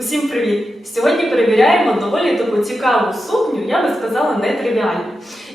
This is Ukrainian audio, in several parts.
Усім привіт! Сьогодні перевіряємо доволі таку цікаву сукню, я би сказала, нетривіальну.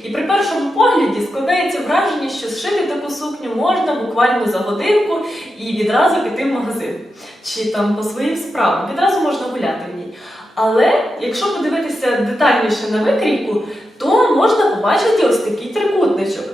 І при першому погляді складається враження, що зшити таку сукню можна буквально за годинку і відразу піти в магазин. Чи там по своїм справам, відразу можна гуляти в ній. Але якщо подивитися детальніше на викрійку, то можна побачити ось такий трикутничок.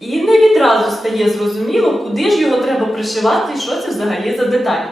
І не відразу стає зрозуміло, куди ж його треба пришивати і що це взагалі за деталь.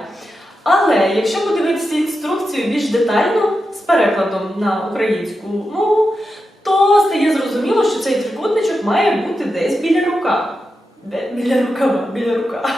Але якщо подивитися інструкцію більш детально з перекладом на українську мову, то стає зрозуміло, що цей трикутничок має бути десь біля рука. Де? Біля рукава, біля рукава.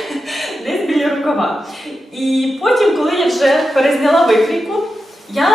Десь біля рукава. І потім, коли я вже перезняла викрійку, я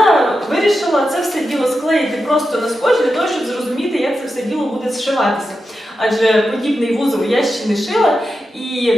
вирішила це все діло склеїти просто на скотч для того, щоб зрозуміти, як це все діло буде зшиватися. Адже подібний вузол я ще не шила, і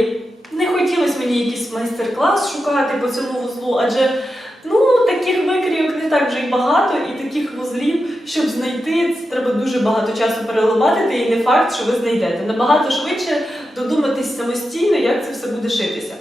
не хотілося мені якийсь майстер-клас шукати по цьому вузлу, адже ну, таких викрійок не так вже й багато, і таких вузлів, щоб знайти, це треба дуже багато часу перелопатити, і не факт, що ви знайдете. Набагато швидше додуматись самостійно, як це все буде шитися.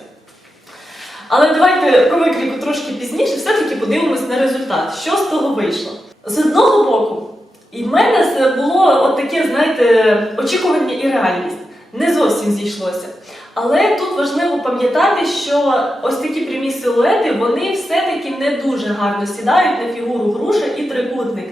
Але давайте про викрійку трошки пізніше, все-таки подивимось на результат. Що з того вийшло? З одного боку, і в мене це було от таке, знаєте, очікування і реальність. Не зовсім зійшлося. Але тут важливо пам'ятати, що ось такі прямі силуети, вони все-таки не дуже гарно сідають на фігуру груша і трикутник.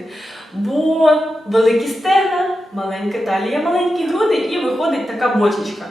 Бо великі стегна, маленька талія, маленькі груди, і виходить така бочечка.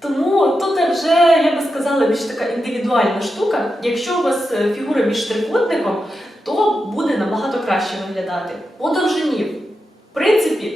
Тому тут вже, я би сказала, більш така індивідуальна штука. Якщо у вас е, фігура більш трикутником, то буде набагато краще виглядати. По довжині.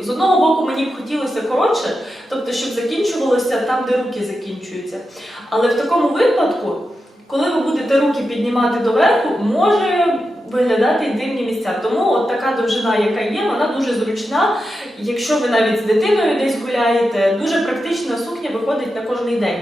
З одного боку мені б хотілося коротше, тобто, щоб закінчувалося там, де руки закінчуються. Але в такому випадку, коли ви будете руки піднімати доверху, може виглядати дивні місця. Тому от така довжина, яка є, вона дуже зручна. Якщо ви навіть з дитиною десь гуляєте, дуже практична сукня виходить на кожний день.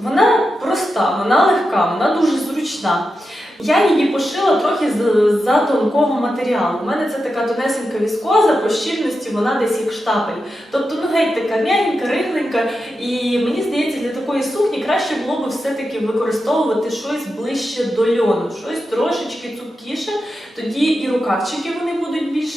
Вона проста, вона легка, вона дуже зручна. Я її пошила трохи з за тонкого матеріалу. У мене це така тонесенька віскоза, по щільності вона десь як штапель. Тобто, ну геть така м'ягенька, рихленька. І мені здається, для такої сукні краще було б все-таки використовувати щось ближче до льону, щось трошечки цупкіше. Тоді і рукавчики вони будуть більш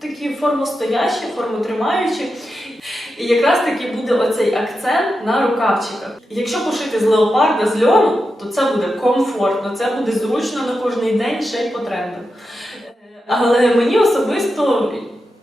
такі формостоящі, формотримаючі. І якраз таки буде оцей акцент на рукавчиках. Якщо пошити з леопарда з льону, то це буде комфортно, це буде зручно на кожний день, ще й по тренду. Е, Але мені особисто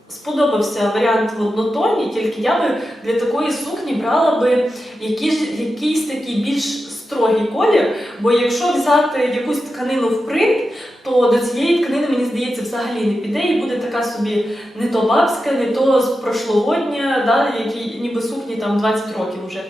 сподобався варіант в однотонні, тільки я би для такої сукні брала би якийсь, якийсь такий більш строгий колір. Бо якщо взяти якусь тканину в принт, то до цієї тканини, мені здається, взагалі не піде і буде така собі не то бабська, не то з прошлогодня, да, які ніби сукні там 20 років вже.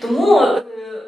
Тому е,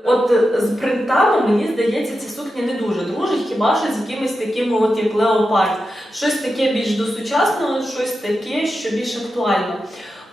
от з принтами, мені здається, ця сукня не дуже дружить, хіба що з якимись такими, от як леопард. Щось таке більш до сучасного, щось таке, що більш актуально.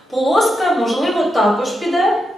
Полоска, можливо, також піде.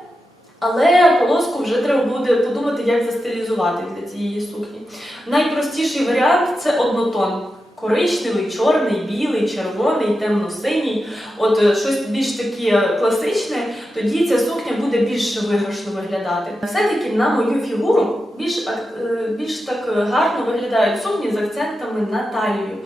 Але полоску вже треба буде подумати, як застилізувати для цієї сукні. Найпростіший варіант це однотон. Коричневий, чорний, білий, червоний, темно-синій. От е, щось більш таке класичне, тоді ця сукня буде більш виграшно виглядати. Все-таки на мою фігуру більш, е, більш так гарно виглядають сукні з акцентами на талію.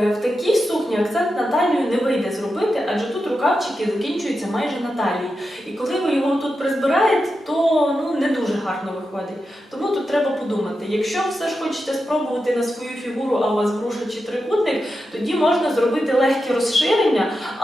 Е, В такій сукні акцент на талію не вийде зробити, адже тут рукавчики закінчуються майже на талії. І коли ви його тут призбираєте, то ну, не дуже гарно виходить. Тому тут треба подумати. Якщо все ж хочете спробувати на свою фігуру, а у вас груша чи трикутник, тоді можна зробити легке розширення,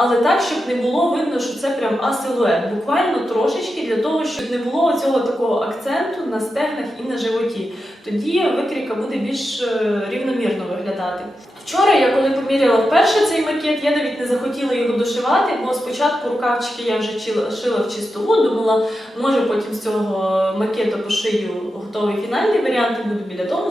але так, щоб не було видно, що це прям асилует. Буквально трошечки для того, щоб не було цього такого акценту на стегнах і на животі. Тоді викрійка буде більш е, рівномірно виглядати. Вчора я коли поміряла вперше цей макет, я навіть не захотіла його дошивати, бо спочатку рукавчики я вже шила в чистову, думала, може потім з цього макету пошию готовий фінальний варіант і буду біля дому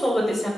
соватися.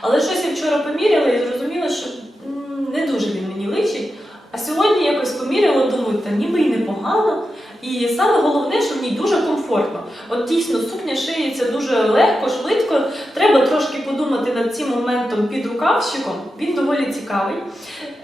Але щось я вчора поміряла і зрозуміла, що м, не дуже він мені личить. А сьогодні якось поміряла, думаю, та ніби і непогано. І саме головне, що в ній дуже комфортно. От дійсно сукня шиється дуже легко, швидко. Треба трошки подумати над цим моментом під рукавчиком. Він доволі цікавий.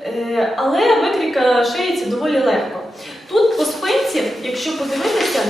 Е, Але викрійка шиється доволі легко. Тут по спинці, якщо подивитися,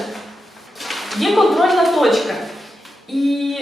є контрольна точка. І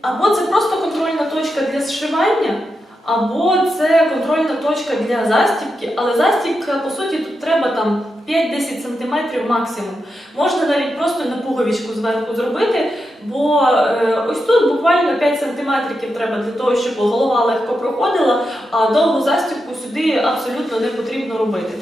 або це просто контрольна точка для зшивання, або це контрольна точка для застібки, але застібка, по суті, тут треба там 5-10 см максимум. Можна навіть просто на пуговичку зверху зробити, бо е, ось тут буквально 5 см треба для того, щоб голова легко проходила, а довгу застібку сюди абсолютно не потрібно робити.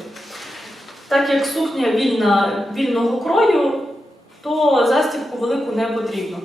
Так як сукня вільна, вільного крою, то застібку велику не потрібно.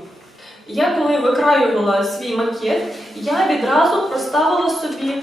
Я коли викраювала свій макет, я відразу проставила собі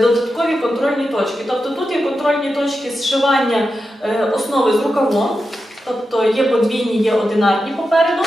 додаткові контрольні точки. Тобто тут є контрольні точки зшивання е, основи з рукавом, тобто є подвійні, є одинарні попереду.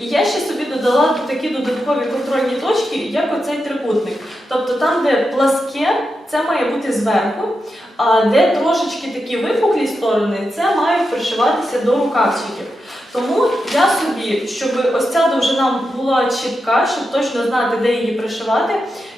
І я ще собі додала такі додаткові контрольні точки, як оцей трикутник. Тобто там, де пласке, це має бути зверху, а де трошечки такі випуклі сторони, це має пришиватися до рукавчиків. Тому я собі, щоб ось ця довжина була чітка, щоб точно знати, де її пришивати,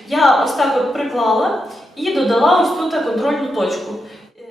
я ось так от приклала і додала ось тут контрольну точку е,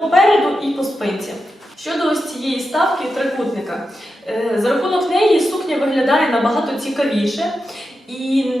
попереду і по спинці. Щодо ось цієї ставки трикутника, е, за рахунок неї сукня виглядає набагато цікавіше, і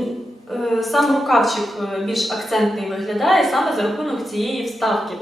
е, сам рукавчик більш акцентний виглядає саме за рахунок цієї вставки.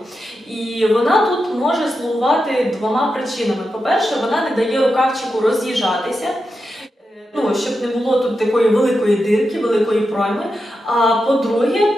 І вона тут може слугувати двома причинами. По-перше, вона не дає рукавчику роз'їжджатися. Ну, щоб не було тут такої великої дирки, великої пройми. А по-друге, е,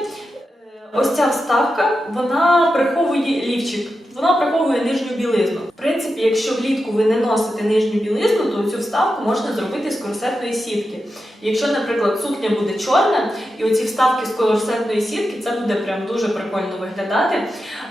ось ця вставка вона приховує лівчик, вона приховує нижню білизну. В принципі, якщо влітку ви не носите нижню білизну, то цю вставку можна зробити з корсетної сітки. Якщо, наприклад, сукня буде чорна, і оці вставки з корсетної сітки, це буде прям дуже прикольно виглядати.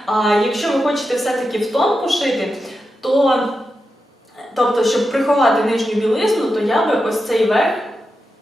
А якщо ви хочете все-таки в тон пошити, то тобто, щоб приховати нижню білизну, то я би ось цей верх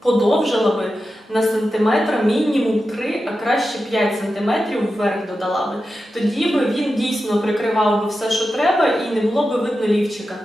подовжила би на сантиметр мінімум 3, а краще 5 сантиметрів вверх додала би. Тоді би він дійсно прикривав би все, що треба, і не було би видно лівчика.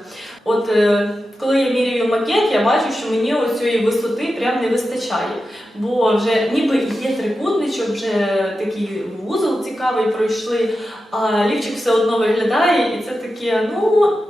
От е, коли я міряю макет, я бачу, що мені ось цієї висоти прям не вистачає. Бо вже ніби є трикутничок, вже такий вузол цікавий пройшли, а лівчик все одно виглядає, і це таке, ну.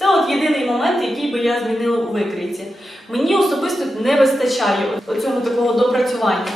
Це от єдиний момент, який би я змінила у викрійці. Мені особисто не вистачає от цього такого допрацювання.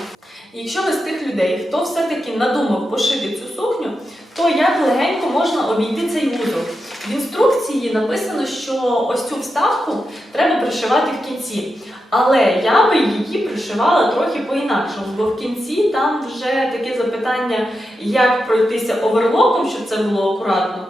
Якщо ви з тих людей, хто все-таки надумав пошити цю сукню, то як легенько можна обійти цей вузол. В інструкції написано, що ось цю вставку треба пришивати в кінці. Але я би її пришивала трохи по-інакшому, бо в кінці там вже таке запитання, як пройтися оверлоком, щоб це було акуратно.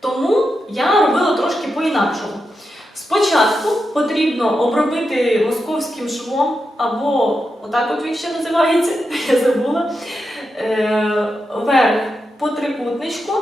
Тому я робила трошки по-інакшому. Спочатку потрібно обробити московським швом, або отак от він ще називається, я забула. Е, верх по трикутничку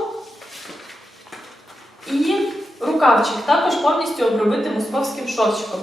і рукавчик також повністю обробити московським шовчиком.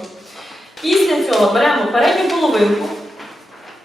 Після цього беремо передню половинку,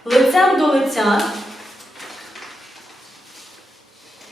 лицем до лиця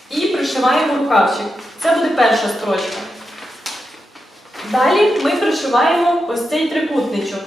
і пришиваємо рукавчик. Це буде перша строчка. Далі ми пришиваємо ось цей трикутничок.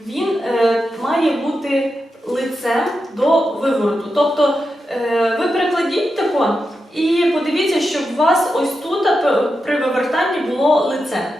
Він е, має бути лицем до вивороту. Тобто е, ви перекладіть тако і подивіться, щоб у вас ось тут е, при вивертанні було лице.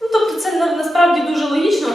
Ну, тобто це насправді дуже логічно.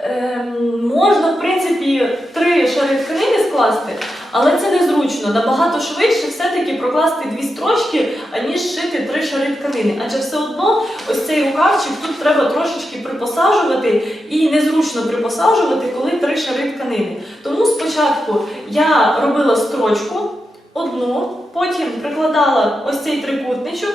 Ем, можна, в принципі, три шари тканини скласти, але це незручно. Набагато швидше все-таки прокласти дві строчки, аніж шити три шари тканини. Адже все одно ось цей рукавчик тут треба трошечки припосаджувати і незручно припосаджувати, коли три шари тканини. Тому спочатку я робила строчку одну, потім прикладала ось цей трикутничок,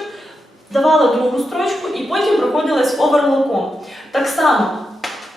давала другу строчку і потім проходилась оверлоком. Так само.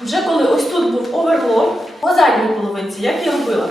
Вже коли ось тут був оверлок, по задній половинці, як я робила?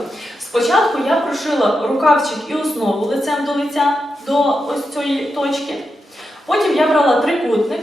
Спочатку я прошила рукавчик і основу лицем до лиця до ось цієї точки. Потім я брала трикутник,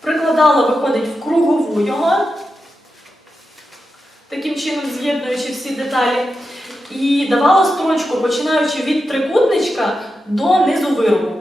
прикладала, виходить, в кругову його, таким чином з'єднуючи всі деталі. І давала строчку, починаючи від трикутничка до низу виробу.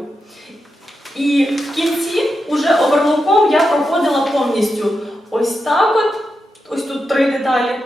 І в кінці уже оверлоком я проходила повністю ось так от, ось тут три деталі,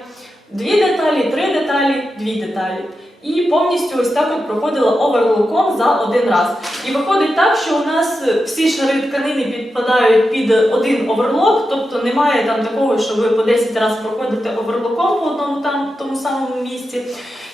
дві деталі, три деталі, дві деталі. і повністю ось так от проходила оверлоком за один раз. І виходить так, що у нас всі шари тканини підпадають під один оверлок, тобто немає там такого, що ви по 10 разів проходите оверлоком по одному там тому самому місці.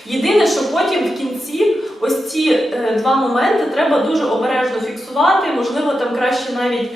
Єдине, що потім в кінці ось ці е, два моменти треба дуже обережно фіксувати, можливо, там краще навіть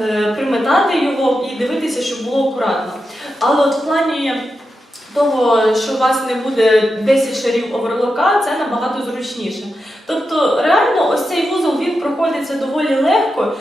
е, приметати його і дивитися, щоб було акуратно. Але от в плані того, що у вас не буде 10 шарів оверлока, це набагато зручніше. Тобто, реально, ось цей вузол він проходиться доволі легко.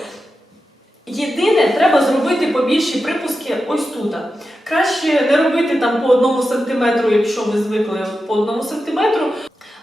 Єдине, треба зробити побільші припуски ось тут. Краще не робити там по одному сантиметру, якщо ви звикли по одному сантиметру.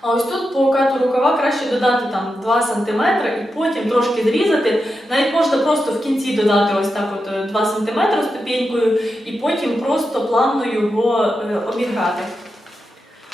А ось тут по кату рукава краще додати там 2 см і потім трошки зрізати. Навіть можна просто в кінці додати ось так от е, 2 см ступенькою і потім просто плавно його е, обіграти.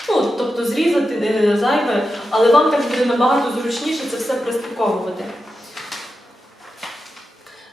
Ну, тобто зрізати е, зайве, але вам так буде набагато зручніше це все пристиковувати.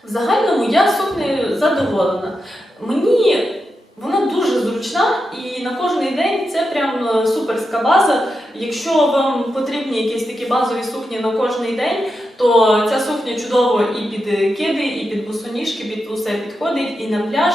В загальному я сукнею задоволена. Мені вона дуже зручна і на кожний день це прям е, суперська база. Якщо вам потрібні якісь такі базові сукні на кожний день, то ця сукня чудово і під киди, і під босоніжки, під усе підходить, і на пляж.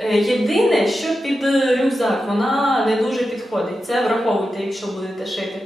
Е, Єдине, що під рюкзак вона не дуже підходить. Це враховуйте, якщо будете шити.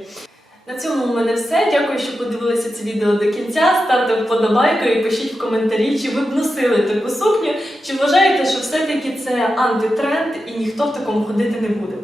На цьому у мене все. Дякую, що подивилися це відео до кінця. Ставте вподобайку і пишіть в коментарі, чи ви б носили таку сукню, чи вважаєте, що все-таки це антитренд і ніхто в такому ходити не буде.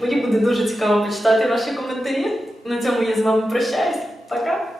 Мені буде дуже цікаво почитати ваші коментарі. На цьому я з вами прощаюсь. Пока!